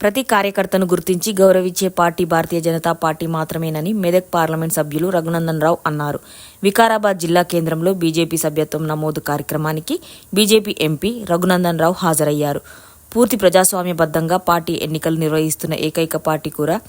ప్రతి కార్యకర్తను గుర్తించి గౌరవించే పార్టీ భారతీయ జనతా పార్టీ మాత్రమేనని మెదక్ పార్లమెంట్ సభ్యులు రఘునందన్ రావు అన్నారు. వికారాబాద్ జిల్లా కేంద్రంలో బీజేపీ సభ్యత్వం నమోదు కార్యక్రమానికి బీజేపీ ఎంపీ రఘునందన్ రావు హాజరయ్యారు. పూర్తి ప్రజాస్వామ్యబద్ధంగా పార్టీ ఎన్నికలు నిర్వహిస్తున్న ఏకైక పార్టీ కూడా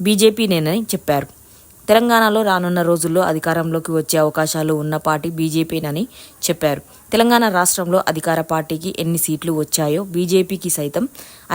బీజేపీనేనని చెప్పారు. తెలంగాణలో రానున్న రోజుల్లో అధికారంలోకి వచ్చే అవకాశాలు ఉన్న పార్టీ బీజేపీనని చెప్పారు. తెలంగాణ రాష్ట్రంలో అధికార పార్టీకి ఎన్ని సీట్లు వచ్చాయో బీజేపీకి సైతం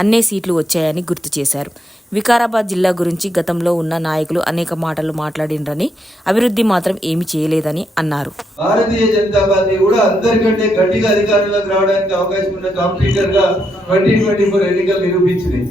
అన్నే సీట్లు వచ్చాయని గుర్తు చేశారు. వికారాబాద్ జిల్లా గురించి గతంలో ఉన్న నాయకులు అనేక మాటలు మాట్లాడినరని అభివృద్ధి మాత్రం ఏమి చేయలేదని అన్నారు. భారతీయ జనతా పార్టీ కూడా అందరికంటే గట్టిగా అధికారంలోకి రావడానికి అవకాశం ఉన్న కాంపిటీటర్గా ట్వంటీ ట్వంటీ ఫోర్ ఎన్నికలు నిరూపించినాయి.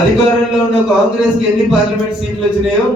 అధికారంలో ఉన్న కాంగ్రెస్కి ఎన్ని పార్లమెంట్ సీట్లు వచ్చినాయో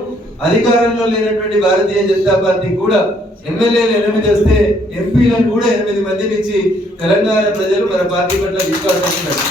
అధికారంలో లేనటువంటి భారతీయ జనతా పార్టీ కూడా ఎమ్మెల్యేలు ఎనిమిది వస్తే ఎంపీలను కూడా ఎనిమిది మంది నుంచి తెలంగాణ ప్రజలు మన పార్టీ పట్ల విశ్వాసం ఉన్నారు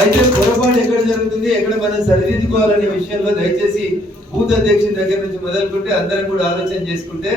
అయితే పొరపాటు ఎక్కడ జరుగుతుంది? ఎక్కడ మనం సరిదిద్దుకోవాలనే విషయంలో దయచేసి బూత్ అధ్యక్షుని దగ్గర నుంచి మొదలుకుంటే అందరం కూడా ఆలోచన చేసుకుంటే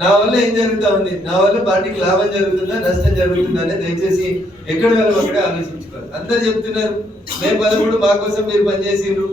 నా వల్ల ఏం జరుగుతా ఉంది? నా వల్ల పార్టీకి లాభం జరుగుతుందా? నష్టం జరుగుతుందా అనేది దయచేసి ఎక్కడ వెళ్ళం అక్కడే ఆలోచించుకోవాలి. అందరు చెప్తున్నారు మేము పదమూడు మా కోసం మీరు పనిచేసిండ్రు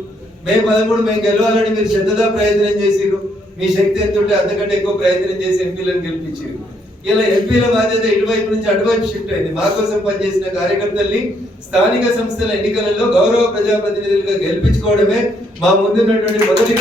మే పదమూడు మేము గెలవాలని మీరు శ్రద్ధగా ప్రయత్నం చేసిరు మీ శక్తి ఎంత ఉంటే అంతకంటే ఎక్కువ ప్రయత్నం చేసి ఎంపీలను గెలిపించారు ఇలా ఎంపీల బాధ్యత ఇటువైపు నుంచి అటువైపు షిఫ్ట్ అయింది. మా కోసం పనిచేసిన కార్యకర్తల్ని స్థానిక సంస్థల ఎన్నికలలో గౌరవ ప్రజాప్రతినిధులుగా గెలిపించుకోవడమే మా ముందున్నటువంటి మొదటి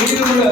మీరు కూడా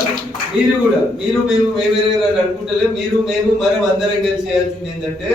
మీరు కూడా మీరు మేము మేము అనుకుంటలే మీరు మేము మనం అందరం కలిసి చేయాల్సింది ఏంటంటే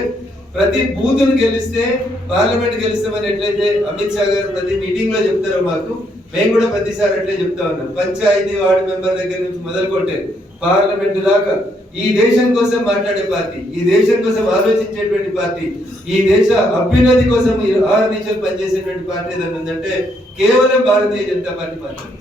ప్రతి బూతును గెలిస్తే పార్లమెంట్ గెలుస్తామని ఎట్లయితే అమిత్ షా గారు ప్రతి మీటింగ్లో చెప్తారో మాకు మేము కూడా ప్రతిసారి అట్లే చెప్తా ఉన్నాం. పంచాయతీ వార్డు మెంబర్ దగ్గర నుంచి మొదలుకొట్టే పార్లమెంట్ దాకా ఈ దేశం కోసం మాట్లాడే పార్టీ ఈ దేశం కోసం ఆలోచించేటువంటి పార్టీ ఈ దేశ అభ్యున్నతి కోసం ఈ ఆరు నిమిషాలు పనిచేసేటువంటి పార్టీ ఏదైనా ఉందంటే కేవలం భారతీయ జనతా పార్టీ మాత్రమే.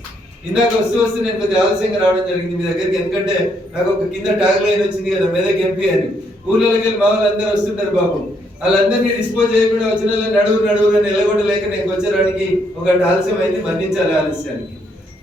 ఇందాక వస్తూ వస్తూ నేను కొద్దిగా ఆలస్యంగా రావడం జరిగింది మీ దగ్గరికి ఎందుకంటే నాకు ఒక కింద ట్యాగ్ లైన్ వచ్చింది కదా మెదక్ ఎంపీ అని. ఊళ్ళోకి వెళ్ళి మా వాళ్ళందరూ వస్తుంటారు పాపం వాళ్ళందరినీ డిస్పోజ్ చేయకుండా వచ్చిన నడువు నడువు అని నిలగొట్టలేక నేను వచ్చేయడానికి ఒక ఆలస్యం అయింది మరణించాలి ఆలస్యానికి.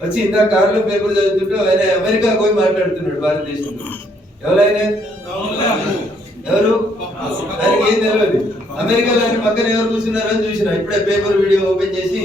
వచ్చి ఇంత కారులో పేపర్ చదువుతుంటూ ఆయన అమెరికా పోయి మాట్లాడుతున్నాడు భారతదేశం ఎవరైనా? ఎవరు? ఆయనకి ఏం తెలియదు అమెరికాలో ఆయన పక్కన ఎవరు కూర్చున్నారని చూసిన. ఇప్పుడే పేపర్ వీడియో ఓపెన్ చేసి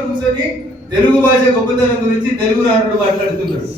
కూర్చొని తెలుగు భాష గొప్పతనం గురించి తెలుగు రానుడు మాట్లాడుతున్నాడు.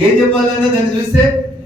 ఏం చెప్పాలన్నా దాన్ని చూస్తే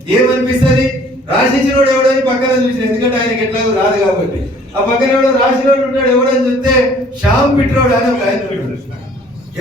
ఏమనిపిస్తుంది? రాసిచ్చినోడు ఎవడని పక్కన చూసిన ఎందుకంటే ఆయనకి ఎట్లాగో రాదు కాబట్టి. ఆ పక్కన ఎవడో రాసినోడు ఉంటాడు ఎవడని చూస్తే శ్యామ్ పిట్రోడా అని ఒక ఆయన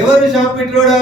ఎవరు శ్యామ్ పిట్రోడా?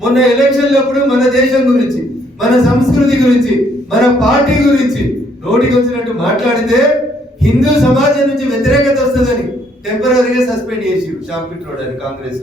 మొన్న ఎలక్షన్లప్పుడు మన దేశం గురించి మన సంస్కృతి గురించి మన పార్టీ గురించి నోటికి వచ్చినట్టు మాట్లాడితే హిందూ సమాజం నుంచి వ్యతిరేకత వస్తుందని టెంపరీగా సస్పెండ్ చేసి శ్యామ్ పిట్రోడ్ అని కాంగ్రెస్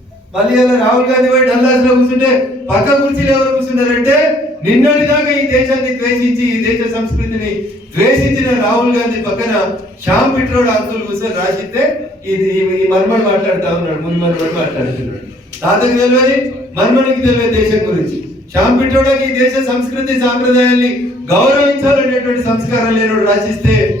మళ్ళీ అలా రాహుల్ గాంధీ పోయి డల్లాస్లో కూర్చుంటే పక్క కుర్చీలు ఎవరు కూర్చున్నారంటే నిన్నటిదాకా ఈ దేశాన్ని ద్వేషించి ఈ దేశ సంస్కృతిని ద్వేషించిన రాహుల్ గాంధీ పక్కన శ్యామ్ పిట్రోడ్ అంకుల్ కూర్చొని రాసిస్తే ఇది ఈ- ఈ మన్మడు మాట్లాడుతా ఉన్నాడు ముని మన్మడు మాట్లాడుతున్నాడు. తాతకు తెలియదు మన్మడికి తెలియదు దేశం గురించి. శ్యామ్ పిట్రోడకి ఈ దేశ సంస్కృతి సాంప్రదాయాల్ని గౌరవించాలనేటువంటి సంస్కారం లేనోడు రాసిస్తే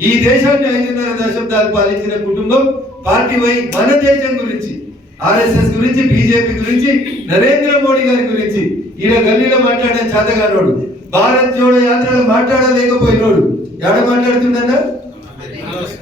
ఈ దేశాన్ని ఐదున్నర దశాబ్దాలు పాలించిన కుటుంబం పార్టీ వై మన దేశం గురించి. ఆర్ఎస్ఎస్ గురించి బీజేపీ గురించి నరేంద్ర మోడీ గారి గురించి. ఈయన గల్లీలో మాట్లాడే చేతగానోడు భారత్ జోడో యాత్రలో మాట్లాడలేకపోయినోడు. ఎక్కడ మాట్లాడుతుండన్నా?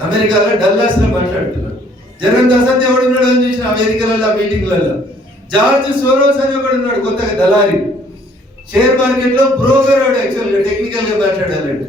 అమెరికాలో డల్లాస్లో మాట్లాడుతున్నాడు. జగన్ దసంత్ ఉన్నాడు అని చూసిన అమెరికాలలో ఆ మీటింగ్లలో జార్జ్ సోరోస్ అని ఒకడు ఉన్నాడు కొత్తగా దళారి. షేర్ మార్కెట్లో బ్రోకర్ వాడు యాక్చువల్గా టెక్నికల్గా మాట్లాడాలంటే.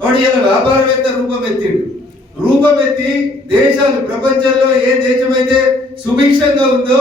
వాడు ఇలా వ్యాపారవేత్త రూపం ఎత్తిండు. రూపమెత్తి దేశాలు ప్రపంచంలో ఏ దేశమైతే సుభిక్షంగా ఉందో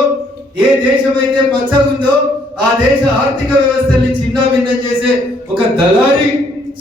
ఏ దేశమైతే పచ్చగా ఉందో ఆ దేశ ఆర్థిక వ్యవస్థల్ని చిన్న భిన్నం చేసే ఒక దళారి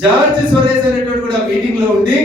జార్జ్ సొరేస్ అనేటువంటి కూడా మీటింగ్లో ఉండి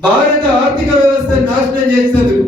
భారత ఆర్థిక వ్యవస్థ నాశనం చేస్తుంది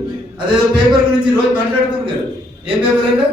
అదేదో పేపర్ గురించి రోజు మాట్లాడుతున్నారు ఏం పేపర్ అన్నా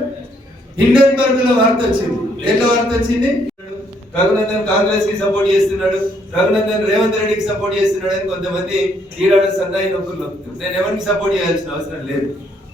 హిండెన్బర్గ్లో వార్త వచ్చింది. ఎట్లా వార్త వచ్చింది? రఘునందన్ కాంగ్రెస్కి సపోర్ట్ చేస్తున్నాడు. రఘునందన్ రేవంత్ రెడ్డికి సపోర్ట్ చేస్తున్నాడు అని కొంతమంది ఈడాడ సన్నాయి నొక్కులు నొక్కుతారు నేను ఎవరికి సపోర్ట్ చేయాల్సిన అవసరం లేదు.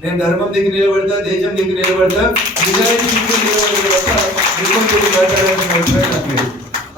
నేను ధర్మం దగ్గర నిలబడతా దేశం దగ్గర నిలబడతా నిజాయితీ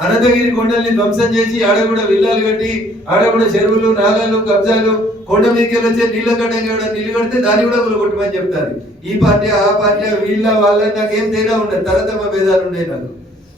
అనంతగిరి కొండల్ని ధ్వంసం చేసి ఆడ కూడా విల్లాలు కట్టి ఆడ కూడా చెరువులు నాలాలు కబ్జాలు కొండ మీదకి వచ్చే నీళ్ళ కట్టంగా నీళ్ళు కడితే దాన్ని కూడా కొట్టుమని చెప్తారు. ఈ పార్టీ ఆ పార్టీ వీళ్ళ వాళ్ళ నాకు ఏం తేడా ఉండదు. తరతమ భేదాలు ఉన్నాయి నాకు.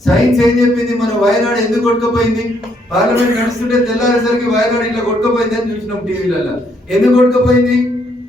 సైన్స్ ఏం చెప్పింది? మన వయనాడు ఎందుకు కొట్టుకుపోయింది? పార్లమెంట్ నడుస్తుంటే తెల్లారేసరికి వయనాడు ఇట్లా కొట్టుకుపోయింది అని చూసినాం టీవీలలో. ఎందుకు కొట్టుకుపోయింది?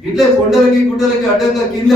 ఇట్లే కొండలకి గుడ్డలకి అడ్డంగా కింద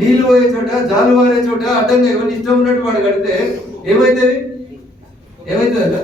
నీళ్ళు పోయే చోట జాలు వారే చోట అడ్డంగా ఎవరిని ఇష్టం ఉన్నట్టు వాడు కడితే ఏమైతుంది? ఏమైతుంది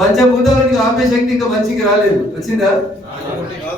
పంచభూతాలకు ఆపే శక్తి ఇంకా మంచికి రాలేదు. వచ్చిందా?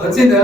వచ్చిందా?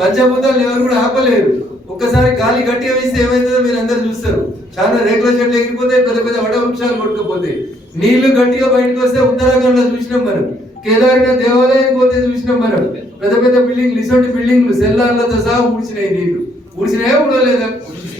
పంచభూతాలు ఎవరు కూడా ఆపలేరు. ఒక్కసారి గాలి గట్టిగా వేస్తే ఏమైందో మీరు అందరు చూస్తారు. చాలా రేకుల చెట్లు ఎగిరిపోతే పెద్ద పెద్ద వడ వృక్షాలు కొట్టుకుపోతాయి. నీళ్ళు గట్టిగా బయటకు వస్తే ఉత్తరాఖండ్లో చూసినాం మనం. కేదార్నాథ్ దేవాలయం పోతే చూసినాం మనం. పెద్ద పెద్ద బిల్డింగ్లు ఇటువంటి బిల్డింగ్లు సెల్లార్లతో సహా ఊడ్చినాయి నీళ్ళు. ఊడ్చినాయా ఊడలేదా?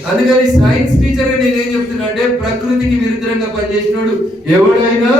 అందుకని సైన్స్ టీచర్గా నేనేం చెప్తున్నా అంటే ప్రకృతికి విరుద్ధంగా పనిచేసినోడు ఎవడైనా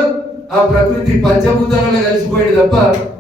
ఆ ప్రకృతి పంచభూతాలలో కలిసిపోయాడు తప్ప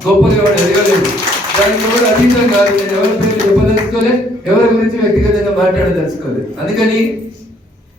గొప్పగా ఎవడు ఎదగలేదు. దానికి ఎవరు అతీతం కాదు నేను ఎవరి పేరు చెప్పదలుచుకోలే ఎవరి గురించి వ్యక్తిగతంగా మాట్లాడదలుచుకోలేదు. అందుకని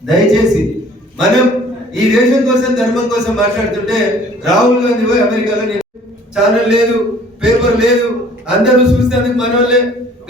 దయచేసి మనం ఈ దేశం కోసం ధర్మం కోసం మాట్లాడుతుంటే రాహుల్ గాంధీ పోయి అమెరికాలో నేను ఛానల్ లేదు పేపర్ లేదు అందరూ చూస్తేందుకు మనోళ్ళే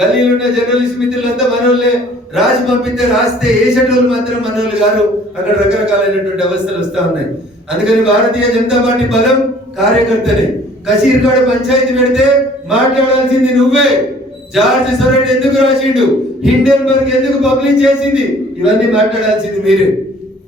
గల్లీలు ఉన్న జర్నలిస్ట్ మిత్రులంతా మనోళ్ళే రాసి పంపితే రాస్తే వేసేటోళ్ళు మాత్రం మనోళ్ళు గారు అక్కడ రకరకాలైనటువంటి అవస్థలు వస్తా ఉన్నాయి. అందుకని భారతీయ జనతా పార్టీ బలం కార్యకర్తలే. కసీర్ కాడ పంచాయతీ పెడితే మాట్లాడాల్సింది నువ్వే. జార్జ్ సొరెన్ ఎందుకు రాసిండు? హిండెన్బర్గ్ ఎందుకు పబ్లిష్ చేసింది? ఇవన్నీ మాట్లాడాల్సింది మీరే.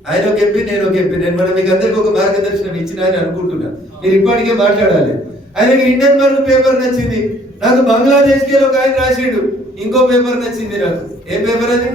ఆయన ఒక ఎంపీ నేను ఒక ఎంపీ. నేను మనం మీకు అందరికి ఒక మార్గదర్శనం ఇచ్చిన అని అనుకుంటున్నా. మీరు ఇప్పటికే మాట్లాడాలి. ఆయనకి హిండెన్బర్గ్ పేపర్ నచ్చింది. నాకు బంగ్లాదేశ్కి ఒక ఆయన రాసిండు. ఇంకో పేపర్ నచ్చింది నాకు. ఏం పేపర్ అది?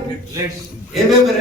ఏం పేపర్?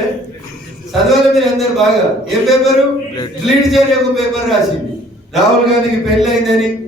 చదవాలి మీరు అందరు బాగా. ఏ పేపరు? లీడ్ చేయని ఒక పేపర్ రాసింది. రాహుల్ గాంధీకి పెళ్ళి అయిందని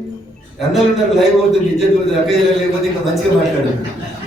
అందరూ ఉన్నారు లైవ్ అవుతుంది ఇజ్జత్ అవుతుంది లేకపోతే ఇంకా మంచిగా మాట్లాడు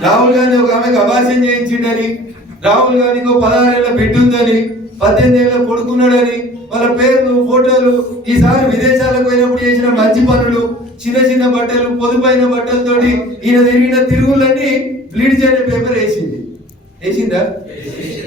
రాహుల్ గాంధీ ఒక ఆమెకు అభాషణ చేయించిండని రాహుల్ గాంధీకి ఒక ఏళ్ళ బిడ్డ ఉందని పద్దెనిమిది ఏళ్ళ కొడుకున్నాడని వాళ్ళ పేర్లు ఫోటోలు ఈసారి విదేశాలకు పోయినప్పుడు చేసిన మంచి పనులు చిన్న చిన్న బట్టలు పొదుపైన బట్టలతోటి ఈయన తిరిగిన తిరుగులన్నీ బ్లీడ్ చేయని పేపర్ వేసింది. వేసిందా?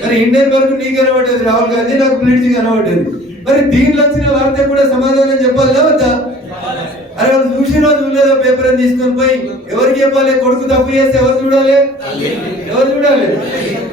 మరి ఇండియన్ వరకు నీకు కనబడ్డది రాహుల్ గాంధీ నాకు బ్లీడ్జ్ కనబడ్డది. మరి దీంట్లో వచ్చిన వార్త కూడా సమాధానం చెప్పాలి వద్దా? అరే వాళ్ళు చూసినా చూడలేదా పేపర్ అని తీసుకొని పోయి? ఎవరికి చెప్పాలి? కొడుకు తప్పు చేస్తే ఎవరు చూడాలి? ఎవరు చూడాలి?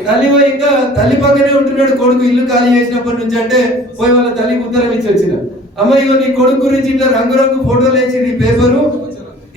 తల్లి పోయి ఇంకా తల్లి పక్కనే ఉంటున్నాడు కొడుకు ఇల్లు ఖాళీ చేసినప్పటి నుంచి అంటే పోయి వాళ్ళ తల్లికి ఉత్తరం ఇచ్చి వచ్చిన. అమ్మ ఇగో నీ కొడుకు గురించి ఇట్లా రంగురంగు ఫోటోలు వేసి నీ పేపరు.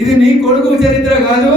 ఇది నీ కొడుకు చరిత్ర కాదు.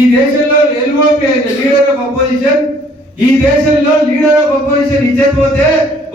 ఈ దేశంలో ఎల్ఓపి లీడర్ ఆఫ్ అపోజిషన్ ఈ దేశంలో లీడర్ ఆఫ్ అపోజిషన్ ఇచ్చేది పోతే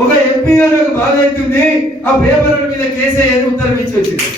ఒక ఎంపీగా నాకు బాధ అవుతుంది. ఆ పేపర్ మీద కేసే అని ఉత్తరం ఇచ్చి వచ్చింది?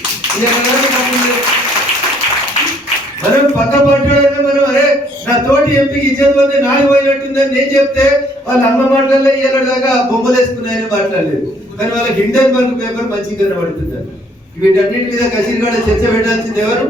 మనం పక్క పట్టాడంటే మనం అరే నా తోటి ఎంపీకి ఇచ్చేది నాకు పోయినట్టుందని నేను చెప్తే వాళ్ళ అమ్మ మాటల్లో ఇయ్యాల దాకా బొమ్మలు వేసుకున్నాయని మాట్లాడలేదు కానీ వాళ్ళకి హిండెన్బర్గ్ పేపర్ మంచిగా కనబడుతున్నారు వీటన్నిటి మీద కసిరిగాడ చర్చ పెట్టాల్సింది ఎవరు?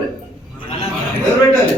ఎవరు పెట్టాలి?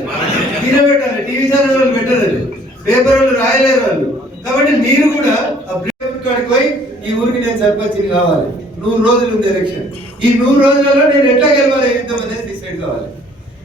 మీరే పెట్టాలి. టీవీ ఛానల్ వాళ్ళు పెట్టారు పేపర్ వాళ్ళు రాయలేరు వాళ్ళు. కాబట్టి మీరు కూడా ఆ పేపర్ కాడికి పోయి ఈ ఊరికి నేను సర్పంచిని కావాలి. నూరు రోజులు ఉంది ఎలక్షన్. ఈ నూరు రోజులలో నేను ఎట్లా గెలవాలి? యుద్ధం అనేది డిసైడ్ కావాలి.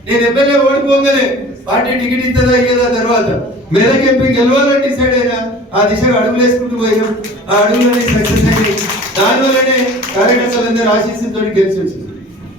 నేను ఎమ్మెల్యే ఓడిపోగానే పార్టీ టికెట్ ఇస్తుందా ఇయ్యదా తర్వాత? మేరకు ఎంపీ గెలవాలని డిసైడ్ అయినా ఆ దిశగా అడుగులు వేసుకుంటూ పోయినాం. ఆ అడుగులని సక్సెస్ అయ్యి దానివల్లనే కార్యకర్తలందరూ ఆశీస్సుతో గెలిచి వచ్చింది.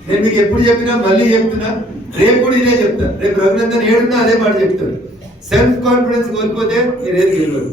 నేను మీకు ఎప్పుడు చెప్పినా మళ్ళీ చెప్తున్నా. రేపు కూడా ఇదే చెప్తాను రేపు రఘునందన్ ఏడున్నా అదే మాట చెప్తాడు. సెల్ఫ్ కాన్ఫిడెన్స్ కోల్పోతే నేను ఏది గెలవదు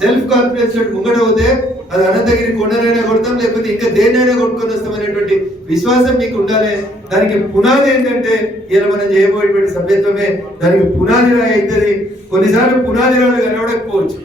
సెల్ఫ్ కాన్ఫిడెన్స్ తోటి ముంగట పోతే అది అనంతగిరి కొండనైనా కొడతాం లేకపోతే ఇంకా దేన్నైనా కొట్టుకొని వస్తాం అనేటువంటి విశ్వాసం మీకు ఉండాలి. దానికి పునాది ఏంటంటే ఇలా మనం చేయబోయేటువంటి సభ్యత్వమే. దానికి పునాది రాయి అవుతుంది కొన్నిసార్లు పునాది రాళ్ళు కనబడకపోవచ్చు.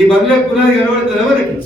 ఈ బంగ్లా పునాది కనబడుతుందా మనకి?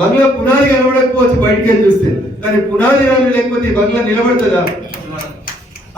బంగ్లా పునాది కనబడకపోవచ్చు బయటికి వెళ్ళి చూస్తే. కానీ పునాది రాళ్ళు లేకపోతే ఈ బంగ్లా నిలబడుతుందా?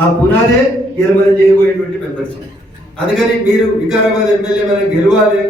ఆ పునాదే ఇలా మనం చేయబోయేటువంటి మెంబర్షిప్. అందుకని మీరు వికారాబాద్ ఎమ్మెల్యే మనం గెలవాలి.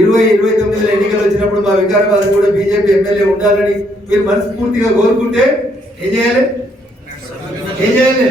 ఇరవై ఇరవై తొమ్మిదిలో ఎన్నికలు వచ్చినప్పుడు మా వికారాబాద్ కూడా బీజేపీ ఎమ్మెల్యే ఉండాలని మీరు మనస్ఫూర్తిగా కోరుకుంటే ఏం చేయాలి? ఏం చేయాలి?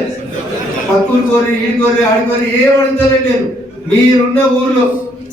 పక్కూరు కోరి ఈడి కోరి ఆడకోరి ఏం అడుగుతానండి నేను మీరున్న ఊర్లో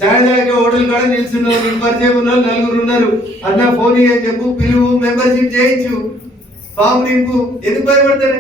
ఛాయ్ హోటల్ కాడ నిల్చున్నారు మీకు పరిచయం ఉన్నారు నలుగురు ఉన్నారు. అన్న ఫోన్ చేయని చెప్పు పిలువు మెంబర్షిప్ చేయించు. ఫామ్ నింపు. ఎందుకు భయపడతాడు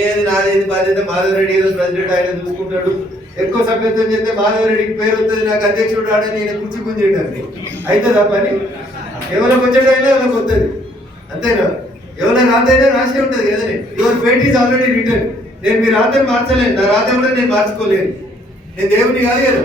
ఏది నాదేది బాధ్యత? మాధవ్ రెడ్డి ఏదో ప్రెసిడెంట్ ఆయన చూసుకుంటాడు. ఎక్కువ సభ్యత్వం చేస్తే మాధవరెడ్డికి పేరు వస్తుంది నాకు అధ్యక్షుడు రాడని నేను కుర్చీ గుంజేటాన్ని అవుతుందా పని? ఎవరికి వచ్చేటైనా వాళ్ళకి వస్తుంది అంతేనా? ఎవరైనా రాతైనా రాసే ఉంటుంది కదండి your fate is already written. నేను మీ రాతని మార్చలేను. నా రాత కూడా నేను మార్చుకోలేను నేను దేవుని కాదు కదా.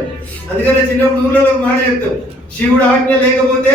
అందుకనే చిన్నప్పుడు ఊళ్ళో ఒక మాట చెప్తాం. శివుడు ఆజ్ఞ లేకపోతే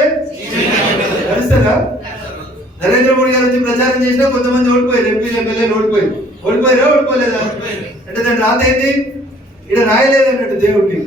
నడుస్తుందా? నరేంద్ర మోడీ గారు వచ్చి ప్రచారం చేసినా కొంతమంది ఓడిపోయారు. ఎంపీలు ఎమ్మెల్యేలు ఓడిపోయారు. ఓడిపోయారా? ఓడిపోలేదా? అంటే దాని రాత ఏంటి ఇక్కడ రాయలేదు అన్నట్టు దేవుడిని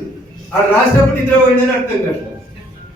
ఆ రాసినప్పుడు నిద్ర పోయిందని అర్థం కదా.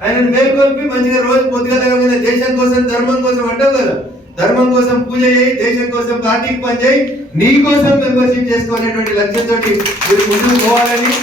ఆయన మేల్కొల్పి మంచిగా రోజు పొద్దుగా లేకపోతే దేశం కోసం ధర్మం కోసం అంటావు కదా? ధర్మం కోసం పూజ చేయి దేశం కోసం పార్టీకి పని చేయి నీ కోసం మెంబర్షిప్ చేసుకోవాలనేటువంటి లక్ష్యంతో మీరు ముందుకు పోవాలని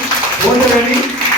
పోతారని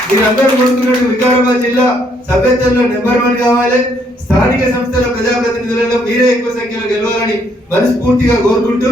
మీరందరూ కోరుకున్నట్టు వికారాబాద్ జిల్లా సభ్యత్వంలో నెంబర్ వన్ కావాలి. స్థానిక సంస్థల ప్రజాప్రతినిధులలో మీరే ఎక్కువ సంఖ్యలో గెలవాలని మనస్ఫూర్తిగా కోరుకుంటూ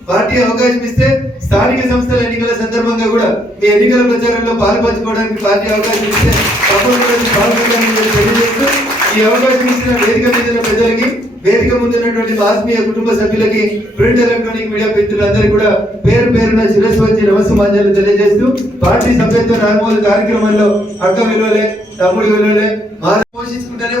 పార్టీ అవకాశం ఇస్తే స్థానిక సంస్థల ఎన్నికల సందర్భంగా కూడా మీ ఎన్నికల ప్రచారంలో పాల్పంచుకోవడానికి పార్టీ అవకాశం ఇస్తే తప్పకుండా పాల్గొనడానికి తెలియజేస్తూ ఈ అవకాశం ఇచ్చిన వేదిక మీద ప్రజలకి వేదిక ముందు ఉన్నటువంటి ఆత్మీయ కుటుంబ సభ్యులకి ప్రింట్ ఎలక్ట్రానిక్ మీడియా మిత్రులందరికీ కూడా పేరు పేరున శిరస్సు వచ్చి నమస్సుమాంజలు తెలియజేస్తూ పార్టీ సభ్యత్వ నమోదు కార్యక్రమంలో అక్క విలువలే తమ్ముడు విలువలే మాధవ పోషించుకుంటూనే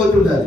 పోతుండాలి.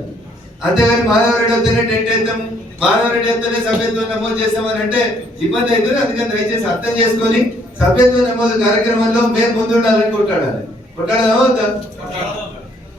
అంతేగాని మాధవరెడ్డి వస్తేనే టెంట్ వేద్దాము మాధవరెడ్డి వస్తేనే సభ్యత్వం నమోదు చేస్తామని అంటే ఇబ్బంది అవుతుంది అందుకని దయచేసి అర్థం చేసుకొని సభ్యత్వ నమోదు కార్యక్రమంలో మేము ముందు ఉండాలని కొట్టాడాలి కొట్టాడదా వద్దా?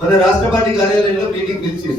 మన రాష్ట్ర పార్టీ కార్యాలయంలో మీటింగ్ పిలిచి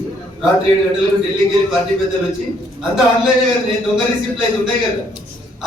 రాత్రి ఏడు గంటలకు ఢిల్లీకి వెళ్ళి పార్టీ పెద్దలు వచ్చి అంతా ఆన్లైన్ కదా నేను దొంగ రిసిప్ట్లు అయితే ఉన్నాయి కదా.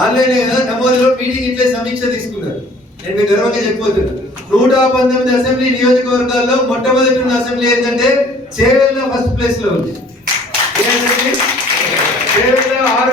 ఆన్లైన్ కదా నమోదులో మీటింగ్ ఇట్లే సమీక్ష తీసుకున్నారు. నేను మీకు గర్వంగా చెప్పబోతున్నా. నూట పంతొమ్మిది అసెంబ్లీ నియోజకవర్గాల్లో మొట్టమొదటి ఉన్న అసెంబ్లీ ఏంటంటే చేవెళ్ళ ఫస్ట్ ప్లేస్లో ఉంది.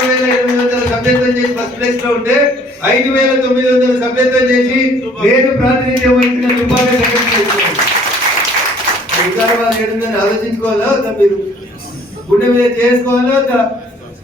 వేల ఎనిమిది వందల సభ్యత్వం చేసి ఫస్ట్ ప్లేస్లో ఉంటే ఐదు వేల తొమ్మిది వందల సభ్యత్వం చేసి నేను ప్రాతినిధ్యం వహించిన దుబ్బాక. వికారాబాద్ ఏడుందని ఆలోచించుకోవాలా వద్దా మీరు? గుండె మీద చేసుకోవాలా వద్దా?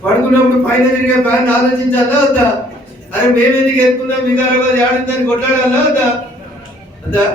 పడుకున్నప్పుడు పైన తిరిగే ఫ్యాన్ ఆలోచించాలా వద్దా? అరే మేము ఎందుకు ఎత్తుకున్నాం? వికారాబాద్ ఏడుందని కొట్లాడాలా వద్దా? వద్దా?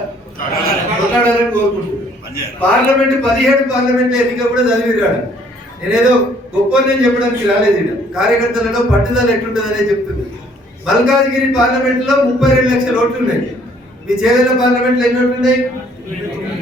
కొట్లాడాలని కోరుకుంటున్నాను పార్లమెంట్ పదిహేడు పార్లమెంట్ ఎన్నిక కూడా చదివిరాడు నేనేదో గొప్ప నేను చెప్పడానికి రాలేదు ఇక్కడ కార్యకర్తలలో పట్టుదల ఎట్లుంటుందనే చెప్తుంది. మల్కాజ్గిరి పార్లమెంట్లో ముప్పై రెండు లక్షల ఓట్లు ఉన్నాయి. మీ చేవేల పార్లమెంట్లో ఎన్ని ఓట్లు ఉన్నాయి?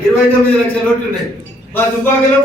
ఇరవై తొమ్మిది లక్షల ఓట్లు ఉన్నాయి. మా దుబ్బాకలో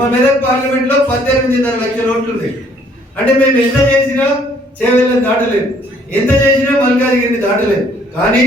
మా మెదక్ పార్లమెంట్లో పద్దెనిమిదిన్నర లక్షల ఓట్లు ఉన్నాయి. అంటే మేము ఎంత చేసినా చేవెళ్ళని దాటలేదు ఎంత చేసినా మల్కాజ్గిరిని దాటలేదు కానీ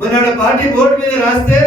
మన పార్టీ బోర్డు మీద రాస్తే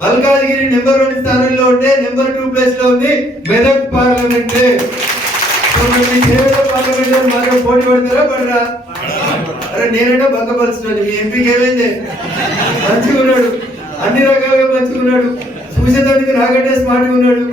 మల్కాజ్గిరి నెంబర్ వన్ స్థానంలో ఉంటే నెంబర్ టూ ప్లేస్లో ఉంది మెదక్ పార్లమెంట్. పార్లమెంట్ మాత్రం పోటీ పడతారా పడరా? అరే నేనంటే బగ్గపరుస్తున్నాను మీ ఎంపీకి ఏమైంది? మంచిగా ఉన్నాడు అన్ని రకాలుగా మంచిగా ఉన్నాడు చూసేదానికి నాకంటే స్మార్ట్ ఉన్నాడు.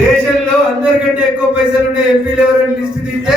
దేశంలో అందరికంటే ఎక్కువ పైసలు ఉండే ఎంపీలు ఎవరైనా లిస్ట్ తీస్తే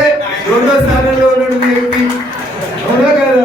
రెండో స్థానంలో ఉన్నాడు మీ ఎంపీ. అవునా కదా?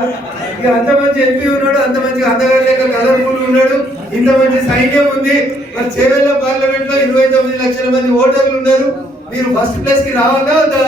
ఇక అంత మంచి ఎంపీ ఉన్నాడు అంత మంచి అందగారి లేక కలర్ఫుల్ ఉన్నాడు ఇంత మంచి సైన్యం ఉంది. మరి చేవెళ్ళ పార్లమెంట్లో ఇరవై తొమ్మిది లక్షల మంది ఓటర్లు ఉన్నారు. మీరు ఫస్ట్ ప్లేస్కి రావాలా వద్దా?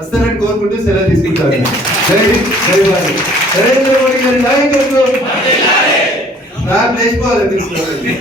వస్తారని కోరుకుంటూ సెలవు తీసుకుంటాను. నరేంద్ర మోడీ గారి నాయకత్వం. ఫ్లాగ్ వేసుకోవాలి తీసుకోవాలి